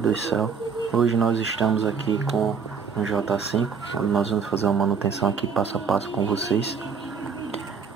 do céu, hoje nós estamos aqui com um J5, onde nós vamos fazer uma manutenção aqui passo a passo com vocês.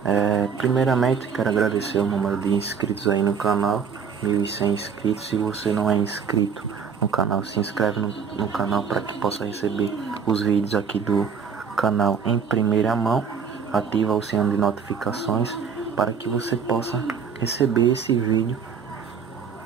É, primeiramente quero agradecer o número de inscritos aí no canal, 1.100 inscritos. Se você não é inscrito no canal, se inscreve no, no canal para que possa receber os vídeos aqui do canal em primeira mão. Ativa o sino de notificações para que você possa receber esse vídeo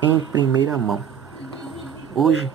em primeira mão. Hoje,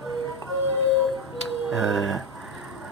é,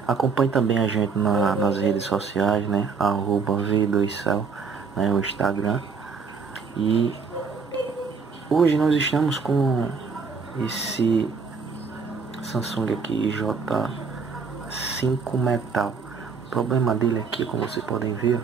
acompanhe também a gente na, nas redes sociais, né? Arroba V2Cel, né? O Instagram. E hoje nós estamos com esse Samsung aqui J5 Metal. O problema dele aqui, como vocês podem ver, o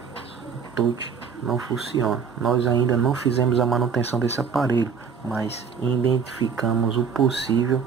touch não funciona. Nós ainda não fizemos a manutenção desse aparelho, mas identificamos o possível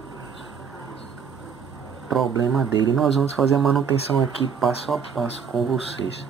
problema dele. Nós vamos fazer a manutenção aqui passo a passo com vocês.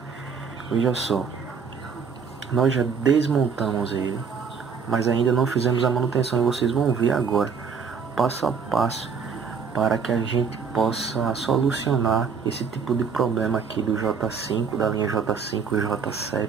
Veja só, nós já desmontamos ele, mas ainda não fizemos a manutenção e vocês vão ver agora, passo a passo, para que a gente possa solucionar esse tipo de problema aqui do J5, da linha J5 e J7,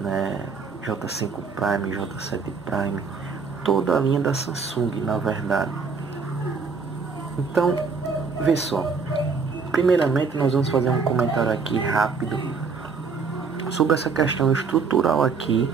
né? J5 Prime, J7 Prime, toda a linha da Samsung, na verdade. Então, Vê só. Primeiramente, nós vamos fazer um comentário aqui rápido sobre essa questão estrutural aqui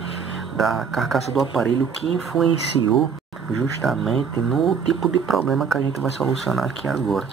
da carcaça do aparelho que influenciou justamente no tipo de problema que a gente vai solucionar aqui agora.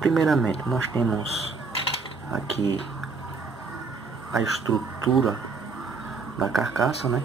Primeiramente, nós temos aqui a estrutura da carcaça, né,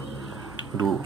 do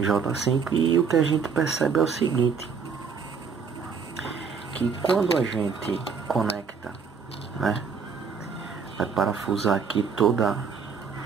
J5 e o que a gente percebe é o seguinte, que quando a gente conecta, né, vai parafusar aqui toda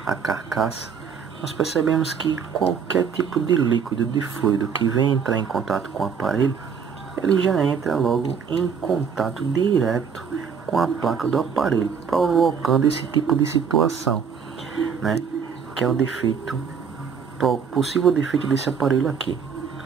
a carcaça, nós percebemos que qualquer tipo de líquido, de fluido que vem entrar em contato com o aparelho, ele já entra logo em contato direto com a placa do aparelho, provocando esse tipo de situação, né? Que é o defeito, possível defeito desse aparelho aqui,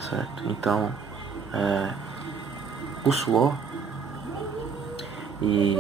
certo? Então, é, o suor e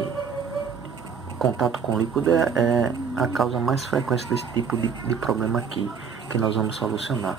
contato com líquido é, é, a causa mais frequente desse tipo de, de problema aqui que nós vamos solucionar.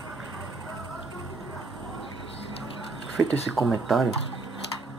Feito esse comentário,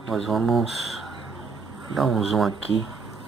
nós vamos dar um zoom aqui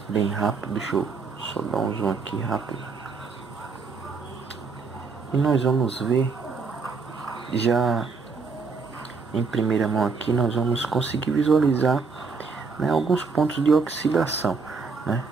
bem rápido. Deixa eu só dar um zoom aqui rápido. E nós vamos ver já em primeira mão aqui nós vamos conseguir visualizar né, alguns pontos de oxidação né?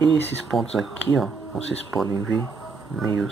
esses pontos aqui ó vocês podem ver meio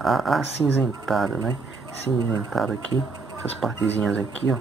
acinzentado né cinzentado aqui essas partezinhas aqui ó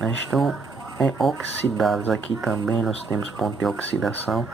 né, estão é, oxidados aqui também nós temos ponto de oxidação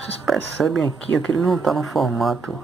vocês percebem aqui ó, que ele não está no formato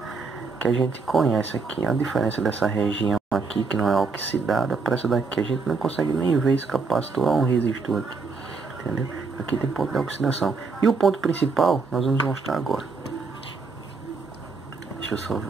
que a gente conhece aqui. A diferença dessa região aqui que não é oxidada para essa daqui a gente não consegue nem ver esse capacitor ou um resistor aqui entendeu? Aqui tem ponto de oxidação. E o ponto principal nós vamos mostrar agora. Deixa eu só ver.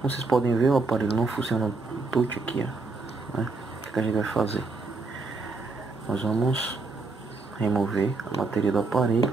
Como vocês podem ver o aparelho não funciona touch aqui ó, né? o que a gente vai fazer? Nós vamos remover a bateria do aparelho.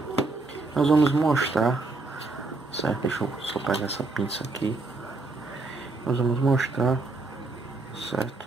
Nós vamos mostrar certo deixa eu só pegar essa pinça aqui nós vamos mostrar, certo?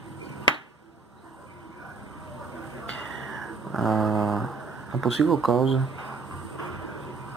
A, a possível causa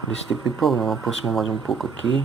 desse tipo de problema. Aproximar mais um pouco aqui.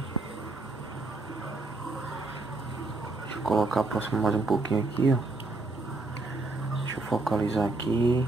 Deixa eu colocar aproximar mais um pouquinho aqui, ó. Deixa eu focalizar aqui.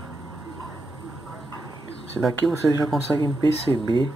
Se daqui vocês já conseguem perceber,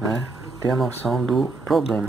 né? Ter a noção do problema.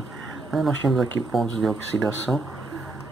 Aí nós temos aqui pontos de oxidação.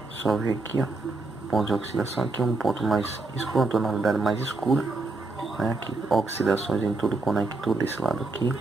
Só ver aqui, ó. Pontos de oxidação. Aqui um ponto mais escuro, uma tonalidade mais escura. Né? Aqui, oxidações em todo o conector desse lado aqui.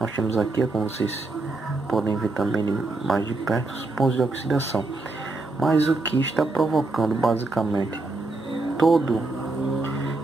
Nós temos aqui, como vocês podem ver também mais de perto, os pontos de oxidação. Mas o que está provocando basicamente todo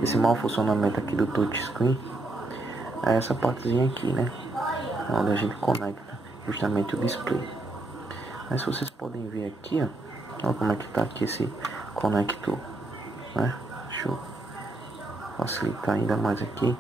esse mau funcionamento aqui do touchscreen é essa partezinha aqui, né? Onde a gente conecta justamente o display. Mas vocês podem ver aqui, ó, olha como é que tá aqui esse conector, né? Deixa eu facilitar ainda mais aqui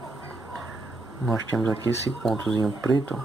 nós temos aqui esse pontozinho preto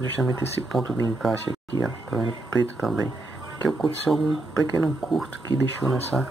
justamente esse ponto de encaixe aqui ó, tá vendo preto também que aconteceu algum pequeno curto que deixou nessa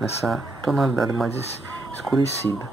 nessa tonalidade mais escurecida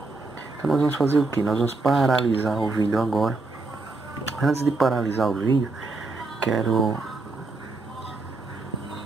então nós vamos fazer o que nós vamos paralisar o vídeo agora antes de paralisar o vídeo quero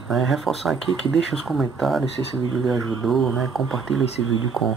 né, reforçar aqui que deixe os comentários se esse vídeo lhe ajudou né compartilhe esse vídeo com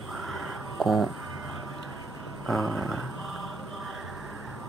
com ah,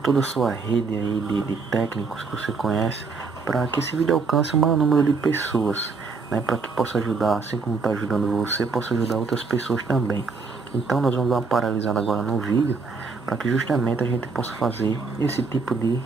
toda a sua rede aí de, de técnicos que você conhece para que esse vídeo alcance o maior número de pessoas né, para que possa ajudar, assim como está ajudando você, possa ajudar outras pessoas também. Então nós vamos dar uma paralisada agora no vídeo para que justamente a gente possa fazer esse tipo de,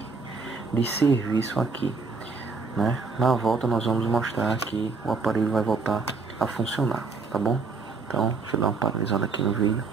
de serviço aqui. Né? Na volta nós vamos mostrar que o aparelho vai voltar a funcionar, tá bom? Então, deixa eu dar uma paralisada aqui no vídeo.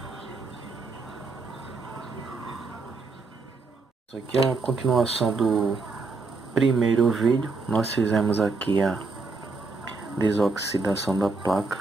Isso aqui é a continuação do primeiro vídeo. Nós fizemos aqui a desoxidação da placa,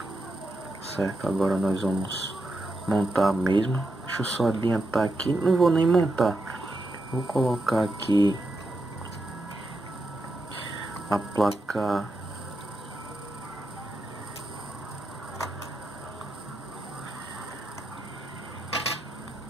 certo? Agora nós vamos montar mesmo. Deixa eu só adiantar aqui, não vou nem montar. Vou colocar aqui a placa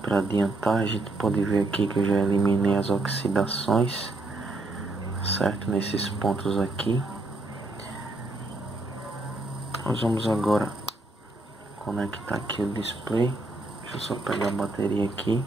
para adiantar. A gente pode ver aqui que eu já eliminei as oxidações certo? Nesses pontos aqui. Nós vamos agora conectar aqui o display deixa eu só pegar a bateria aqui.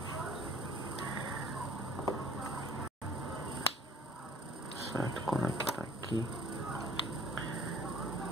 Certo conectar aqui.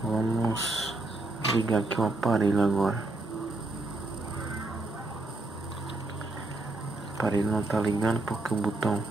Vamos ligar aqui o aparelho agora. Aparelho não tá ligando porque o botão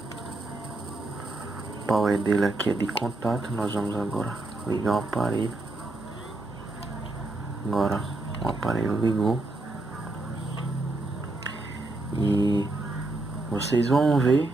power dele aqui é de contato. Nós vamos agora ligar o aparelho. Agora o aparelho ligou e vocês vão ver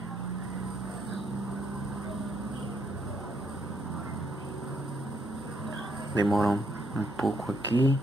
demora um, um pouco aqui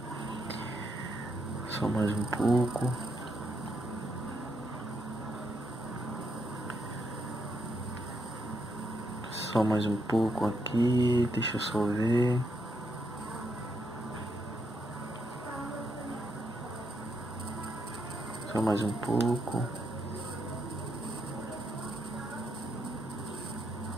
só mais um pouco Só mais um pouco aqui, deixa eu só ver. Só mais um pouco.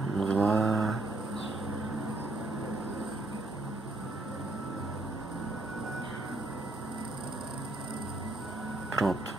Vamos lá. Pronto.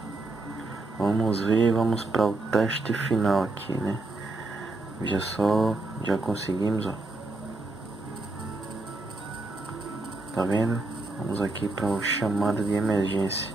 Vamos ver, vamos para o teste final aqui, né? Veja só, já conseguimos, ó. Tá vendo? Vamos aqui para o chamado de emergência.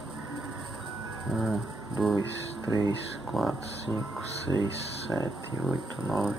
Um, dois, três, quatro, cinco, seis, sete, oito, nove.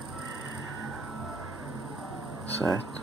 Certo?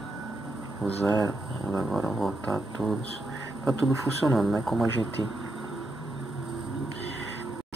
O zero. Vamos agora voltar todos. Tá tudo funcionando, né? Como a gente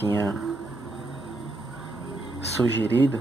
tinha sugerido,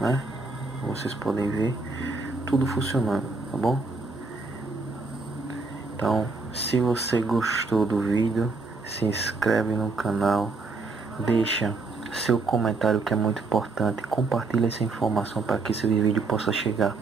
né? vocês podem ver tudo funcionando, tá bom? Então, se você gostou do vídeo, se inscreve no canal, deixa seu comentário que é muito importante, compartilha essa informação para que esse vídeo possa chegar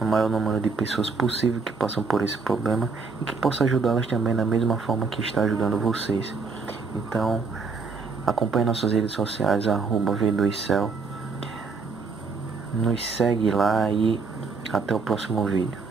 no maior número de pessoas possível que passam por esse problema e que possa ajudá-las também da mesma forma que está ajudando vocês. Então, acompanhe nossas redes sociais, arroba V2Cel nos segue lá e até o próximo vídeo.